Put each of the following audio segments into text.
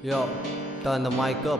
Yo, turn the mic up.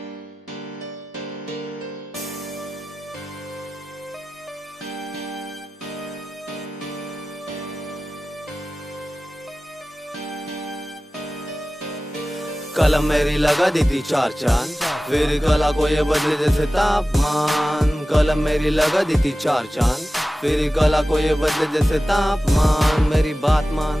कलम मेरी लगा दी थी चार चाँद फिर कला को ये बदले जैसे तापमान। कलम मेरी लगा दी थी चार चाँद फिर कला को ये बदले जैसे तापमान। मेरी बात मान।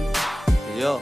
यो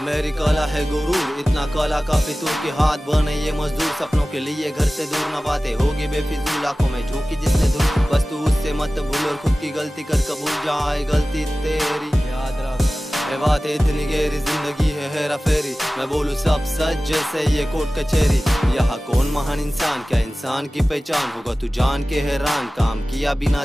मेरी कला है गुरूर, इतना कला काफ़ी फितूर के हाथ बने। ये मजदूर सपनों के लिए घर से दूर न बातें होगी। बेफिजूल आँखों में झोंकी जिसने दूर। बस तू उससे मत भूल और खुद की गलती कर कबूल। जाए गलती तेरी, याद रख। बात इतनी गहरी ज़िंदगी है हेरा फेरी। मैं बोलूँ सब सच जैसे ये कोर्ट कचहरी। यहाँ कौन महान इंसान? क्या इंसान की पहचान होगा? तू जान के हैरान। काम किया बिना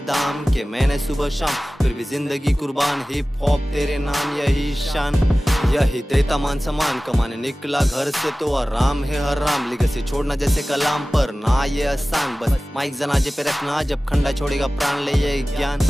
दाम के मैंने सुबह शाम। फिर भी ज़िंदगी कुर्बान हिप हॉप तेरे नाम, यही शान। यही देता मान सम्मान। कमाने निकला घर से तो आराम है हराम लिख से छोड़ना जैसे कलाम पर ना ये आसान। बस माइक जनाजे पे रखना, जब खंडा छोड़ेगा प्राण ले ये ज्ञान।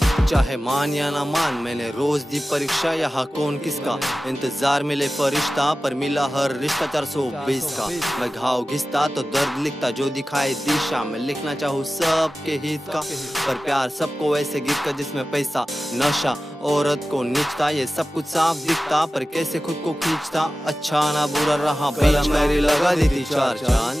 चाहे मान या ना मान, मैंने रोज दी परीक्षा, यहाँ कौन किसका? इंतज़ार मिले फरिश्ता, पर मिला हर रिश्ता चार सौ बीस का। मैं घाव घिसता तो दर्द लिखता, जो दिखाए दिशा मैं लिखना चाहूँ सबके हित का। पर प्यार सबको ऐसे गीत का जिसमें पैसा, नशा, औरत को नीचता, ये सब कुछ साफ़ दिखता, पर कैसे खुद को खींचता? अच्छा ना बुरा रहा मेरी लगा दी थी चार चाँद।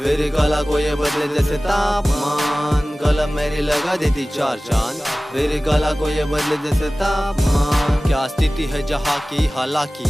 मेरी कला को ये बदले जैसे तापमान। कलम मेरी लगा दी थी चार चाँद। मेरी कला को ये बदले जैसे तापमान। क्या स्थिति है जहाँ की हालाँकि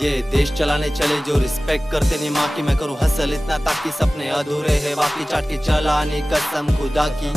ये देश चलाने चले जो रिस्पेक्ट करते नहीं, माँ की मैं करूँ हसल इतना ताकि सपने अधूरे है बाकी चाट के चलाने कसम खुदा की।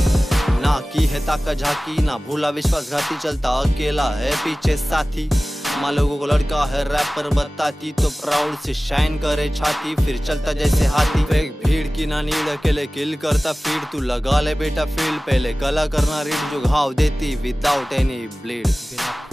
ना की है ताका झाकी, ना भूला विश्वासघाती, चलता अकेला है पीछे साथी। माँ लोगों को लड़का है रैपर बताती तो प्राउड से शाइन करे छाती, फिर चलता जैसे हाथी। फेक भीड़ की नानी अकेले किल करता फ़ीड तू लगा ले बेटा फ़ील्ड पहले गला करना रीड जो घाव देती without any bleed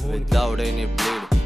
without any bleed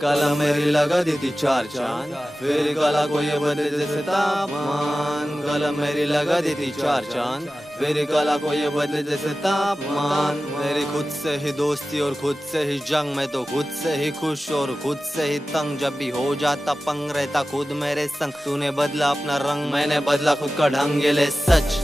कला मेरी लगा दी थी चार चाँद, फिर कला को ये बदले जैसे तापमान। कलम मेरी लगा दी थी चार चाँद, फिर कला को ये बदले जैसे तापमान। मेरी खुद से ही दोस्ती और खुद से ही जंग, मैं तो खुद से ही खुश और खुद से ही तंग। जब भी हो जाता पंग, रहता खुद मेरे संग। तूने बदला अपना रंग, मैंने बदला खुद का ढंग, ये ले सच।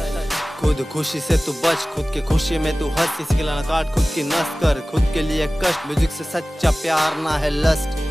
खुद खुशी से तू बच, खुद के खुशी में तू हंस। किसी के लाना काट, खुद की नस कर, खुद के लिए कष्ट। म्यूज़िक से सच्चा प्यार ना है लस्ट।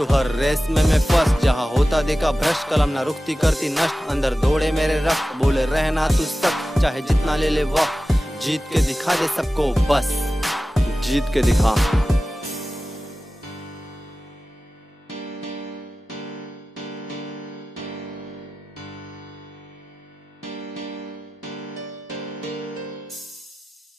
तू हर रेस में मैं फ़र्स्ट जहाँ होता देखा भ्रष्ट, कलम ना रुकती करती नष्ट। अंदर दौड़े मेरे रक्त, बोले रहना तू सब चाहे जितना ले ले वक्त। जीत के दिखा दे सबको बस। जीत के दिखा।